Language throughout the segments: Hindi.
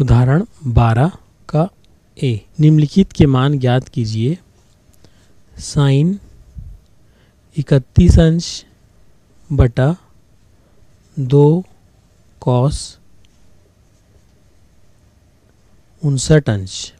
उदाहरण 12 का ए। निम्नलिखित के मान ज्ञात कीजिए। साइन इकतीस अंश बटा दो कॉस उनसठ अंश।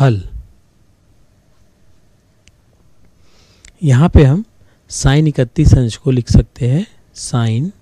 हल। यहाँ पे हम साइन इकतीस अंश को लिख सकते हैं, साइन।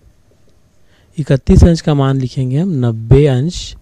इकतीस अंश का मान लिखेंगे हम, नब्बे अंश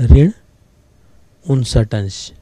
ऋण उनसठ अंश।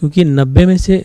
क्योंकि नब्बे में से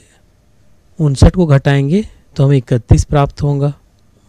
उनसठ को घटाएँगे तो हमें इकतीस प्राप्त होगा,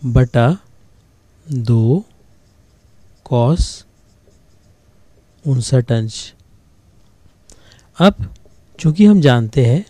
बटा दो कॉस उनसठ अंश। अब चूँकि हम जानते हैं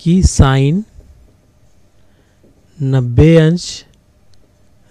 कि साइन नब्बे अंश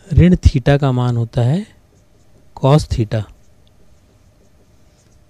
ऋण थीटा का मान होता है कॉस थीटा।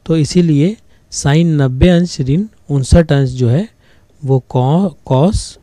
तो इसीलिए साइन नब्बे अंश ऋण उनसठ अंश जो है, वो कॉस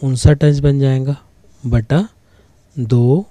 उनसठ अंश बन जाएगा, बटा दो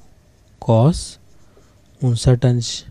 कॉस उनसठ अंश।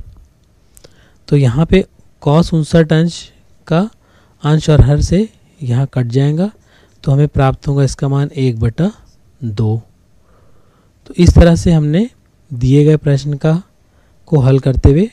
तो यहाँ पे कॉस उनसठ अंश का अंश और हर से यहाँ कट जाएगा तो हमें प्राप्त होगा इसका मान एक बटा दो। तो इस तरह से हमने दिए गए प्रश्न का, को हल करते हुए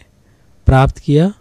प्राप्त किया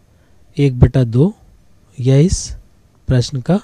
एक बटा दो या इस प्रश्न का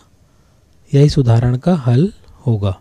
या इस उदाहरण का हल होगा।